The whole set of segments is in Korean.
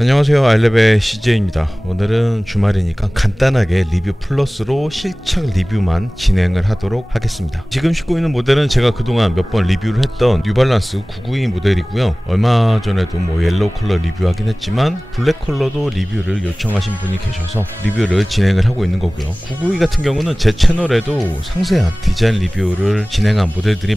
안녕하세요. 알레베 CJ입니다. 오늘은 주말이니까 간단하게 리뷰 플러스로 실착 리뷰만 진행을 하도록 하겠습니다. 지금 신고 있는 모델은 제가 그동안 몇 번 리뷰를 했던 뉴발란스 992 모델이고요. 얼마 전에도 뭐 옐로우 컬러 리뷰하긴 했지만 블랙 컬러도 리뷰를 요청하신 분이 계셔서 리뷰를 진행을 하고 있는 거고요. 992 같은 경우는 제 채널에도 상세한 디자인 리뷰를 진행한 모델들이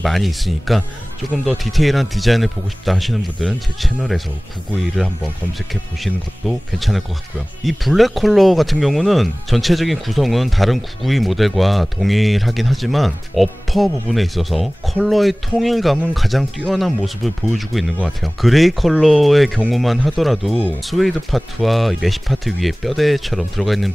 많이 있으니까 조금 더 디테일한 디자인을 보고 싶다 하시는 분들은 제 채널에서 992를 한번 검색해 보시는 것도 괜찮을 것 같고요. 이 블랙 컬러 같은 경우는 전체적인 구성은 다른 992 모델과 동일하긴 하지만 upper 부분에 있어서 컬러의 통일감은 가장 뛰어난 모습을 보여주고 있는 것 같아요. 그레이 컬러의 경우만 하더라도 스웨이드 파트와 메시 파트 위에 뼈대처럼 들어가 있는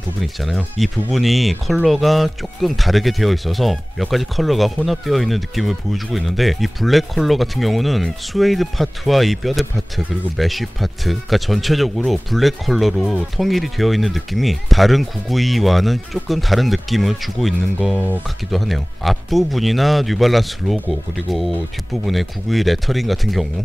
부분이 있잖아요. 이 부분이 컬러가 조금 다르게 되어 있어서 몇 가지 컬러가 혼합되어 있는 느낌을 보여주고 있는데 이 블랙 컬러 같은 경우는 스웨이드 파트와 이 뼈대 파트 그리고 메쉬 파트 그러니까 전체적으로 블랙 컬러로 통일이 되어 있는 느낌이 다른 992와는 조금 다른 느낌을 주고 있는 것 같기도 하네요. 앞부분이나 뉴발란스 로고 그리고 뒷부분에 992 레터링 같은 경우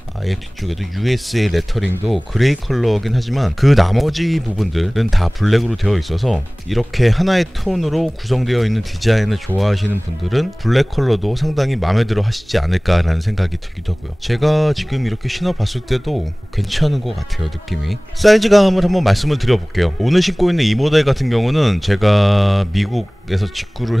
아예 뒤쪽에도 USA 레터링도 그레이 컬러긴 하지만 그 나머지 부분들은 다 블랙으로 되어 있어서 이렇게 하나의 톤으로 구성되어 있는 디자인을 좋아하시는 분들은 블랙 컬러도 상당히 마음에 들어 하시지 않을까라는 생각이 들기도 하고요. 제가 지금 이렇게 신어봤을 때도 괜찮은 것 같아요 느낌이. 사이즈감을 한번 말씀을 드려볼게요. 오늘 신고 있는 이 모델 같은 경우는 제가 미국 에서 직구를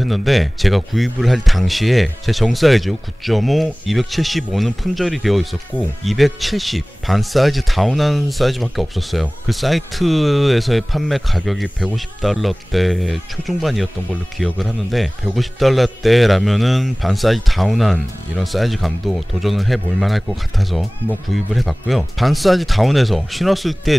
했는데 제가 구입을 할 당시에 제 정사이즈 9.5 275는 품절이 되어 있었고 270 반 사이즈 다운한 사이즈밖에 없었어요. 그 사이트에서의 판매 가격이 150달러대 초중반이었던 걸로 기억을 하는데 150달러대라면은 반 사이즈 다운한 이런 사이즈감도 도전을 해볼 만할 것 같아서 한번 구입을 해봤고요. 반 사이즈 다운해서 신었을 때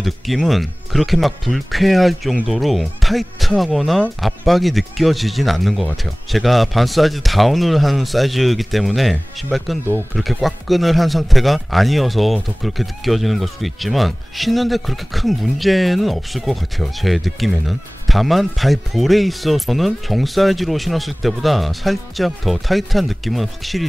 느낌은 그렇게 막 불쾌할 정도로 타이트하거나 압박이 느껴지진 않는 것 같아요. 제가 반 사이즈 다운을 한 사이즈이기 때문에 신발끈도 그렇게 꽉 끈을 한 상태가 아니어서 더 그렇게 느껴지는 걸 수도 있지만 신는데 그렇게 큰 문제는 없을 것 같아요. 제 느낌에는. 다만 발볼에 있어서는 정 사이즈로 신었을 때보다 살짝 더 타이트한 느낌은 확실히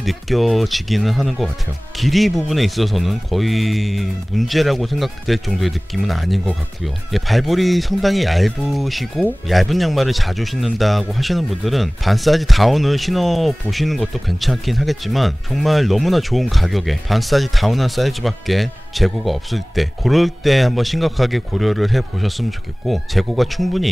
느껴지기는 하는 것 같아요. 길이 부분에 있어서는 거의 문제라고 생각될 정도의 느낌은 아닌 것 같고요. 예, 발볼이 상당히 얇으시고 얇은 양말을 자주 신는다고 하시는 분들은 반 사이즈 다운을 신어 보시는 것도 괜찮긴 하겠지만 정말 너무나 좋은 가격에 반 사이즈 다운한 사이즈밖에 재고가 없을 때 그럴 때 한번 심각하게 고려를 해 보셨으면 좋겠고 재고가 충분히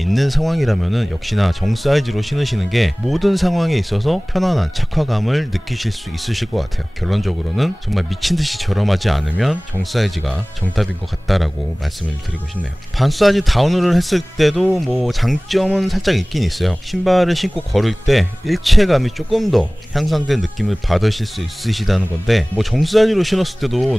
있는 상황이라면은 역시나 정 사이즈로 신으시는 게 모든 상황에 있어서 편안한 착화감을 느끼실 수 있으실 것 같아요. 결론적으로는 정말 미친 듯이 저렴하지 않으면 정 사이즈가 정답인 것 같다라고 말씀을 드리고 싶네요. 반 사이즈 다운을 했을 때도 뭐 장점은 살짝 있긴 있어요. 신발을 신고 걸을 때 일체감이 조금 더 향상된 느낌을 받으실 수 있으시다는 건데 뭐 정 사이즈로 신었을 때도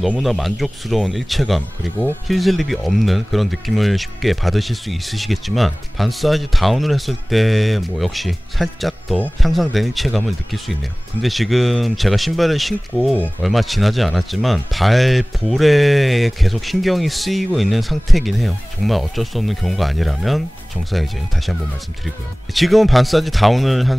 너무나 만족스러운 부드러운 일체감 그리고 heel slip이 없는 그런 느낌을 쉽게 받으실 수 있으시겠지만 반 사이즈 다운을 했을 때 뭐 역시 살짝 더 향상된 일체감을 느낄 수 있네요. 근데 지금 제가 신발을 신고 얼마 지나지 않았지만 발볼에 계속 신경이 쓰이고 있는 상태이긴 해요. 정말 어쩔 수 없는 경우가 아니라면 정 사이즈 다시 한번 말씀드리고요. 지금은 반 사이즈 다운을 한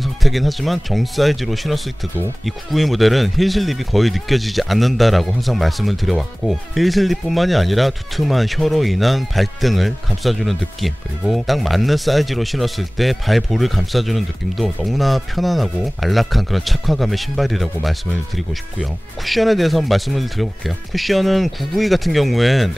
상태긴 하지만 정 사이즈로 신었을 때도 이 992 모델은 heel slip이 거의 느껴지지 않는다라고 항상 말씀을 드려왔고 heel slip뿐만이 아니라 두툼한 혀로 인한 발등을 감싸주는 느낌 그리고 딱 맞는 사이즈로 신었을 때 발볼을 감싸주는 느낌도 너무나 편안하고 안락한 그런 착화감의 신발이라고 말씀을 드리고 싶고요. 쿠션에 대해서 말씀을 드려볼게요. 쿠션은 992 같은 경우엔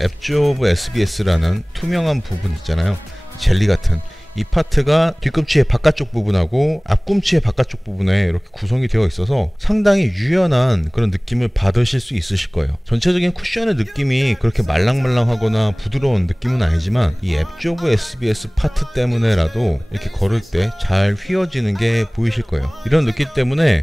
ABZORB SBS라는 투명한 부분 있잖아요. 젤리 같은 이 파트가 뒤꿈치의 바깥쪽 부분하고 앞꿈치의 바깥쪽 부분에 이렇게 구성이 되어 있어서 상당히 유연한 그런 느낌을 받으실 수 있으실 거예요. 전체적인 쿠션의 느낌이 그렇게 말랑말랑하거나 부드러운 느낌은 아니지만 이 ABZORB SBS 파트 때문에라도 이렇게 걸을 때 잘 휘어지는 게 보이실 거예요. 이런 느낌 때문에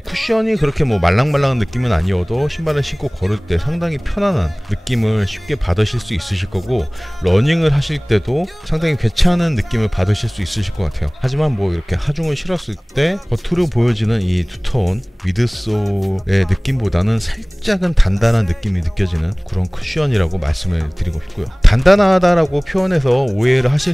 쿠션이 그렇게 뭐 말랑말랑한 느낌은 아니어도 신발을 신고 걸을 때 상당히 편안한 느낌을 쉽게 받으실 수 있으실 거고 러닝을 하실 때도 상당히 괜찮은 느낌을 받으실 수 있으실 것 같아요. 하지만 뭐 이렇게 하중을 실었을 때 겉으로 보여지는 이 두터운 midsole의 느낌보다는 살짝은 단단한 느낌이 느껴지는 그런 쿠션이라고 말씀을 드리고 싶고요. 단단하다라고 표현해서 오해를 하실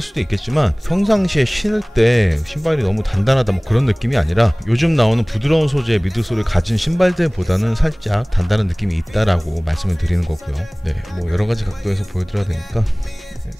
수도 있겠지만 평상시에 신을 때 신발이 너무 단단하다 뭐 그런 느낌이 아니라 요즘 나오는 부드러운 소재의 midsole을 가진 신발들보다는 살짝 단단한 느낌이 있다라고 말씀을 드리는 거고요. 네 뭐 여러 가지 각도에서 보여드려야 되니까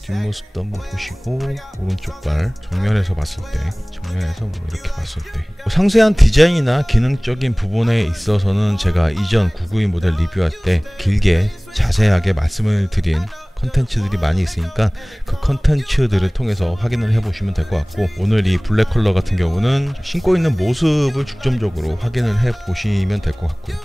뒷모습도 한번 보시고 오른쪽 발 정면에서 봤을 때 정면에서 뭐 이렇게 봤을 때. 뭐 상세한 디자인이나 기능적인 부분에 있어서는 제가 이전 992 모델 리뷰할 때 길게 자세하게 말씀을 드린 컨텐츠들이 많이 있으니까 그 컨텐츠들을 통해서 확인을 해보시면 될 것 같고 오늘 이 블랙 컬러 같은 경우는 신고 있는 모습을 중점적으로 확인을 해보시면 될 것 같고요.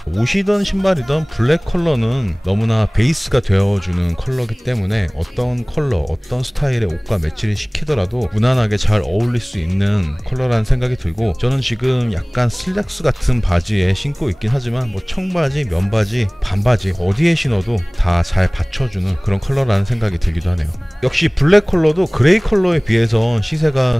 옷이든 신발이든 블랙 컬러는 너무나 베이스가 되어주는 컬러기 때문에 어떤 컬러 어떤 스타일의 옷과 매치를 시키더라도 무난하게 잘 어울릴 수 있는 컬러라는 생각이 들고 저는 지금 약간 슬랙스 같은 바지에 신고 있긴 하지만 뭐 청바지 면바지 반바지 어디에 신어도 다 잘 받쳐주는 그런 컬러 라는 생각이 들기도 하네요. 역시 블랙 컬러도 gray 컬러에 비해서 시세가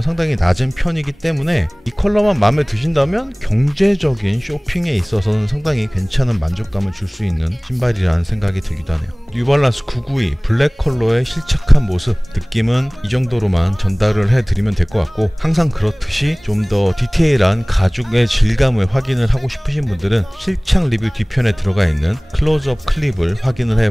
상당히 낮은 편이기 때문에 이 컬러만 마음에 드신다면 경제적인 쇼핑에 있어서는 상당히 괜찮은 만족감을 줄 수 있는 신발이라는 생각이 들기도 하네요. 뉴발란스 992 블랙 컬러의 실착 한 모습 느낌은 이 정도로만 전달을 해드리면 될 것 같고 항상 그렇듯이 좀 더 디테일한 가죽의 질감을 확인을 하고 싶으신 분들은 실착 리뷰 뒤편에 들어가 있는 클로즈업 클립을 확인을 해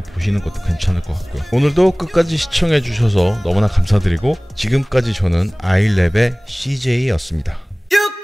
보시는 것도 괜찮을 것 같고요. 오늘도 끝까지 시청해 주셔서 너무나 감사드리고 지금까지 저는 아이랩의 CJ였습니다.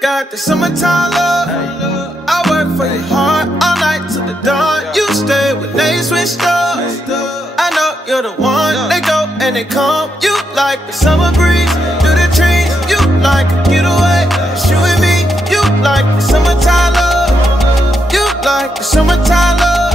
Got the summertime love. I work for your heart all night till the dawn. You stay when they switch up. I know you're the one. And they come. You like the summer breeze through the trees. You like a getaway. It's you and me. You like the summertime love. You like the summertime love.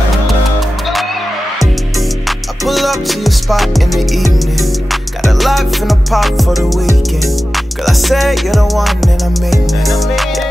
I pull up to your spot in the evening. Got a life in a pop for the weekend. Girl, I said you're the one and I mean that.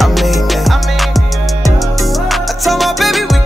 I mean that. I told my baby we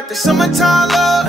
got the summertime love.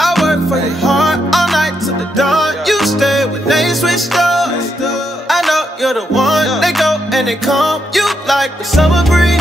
I work for your heart all night till the dawn. You stay when they switch up. I know you're the one. They go and they come. You like the summer breeze.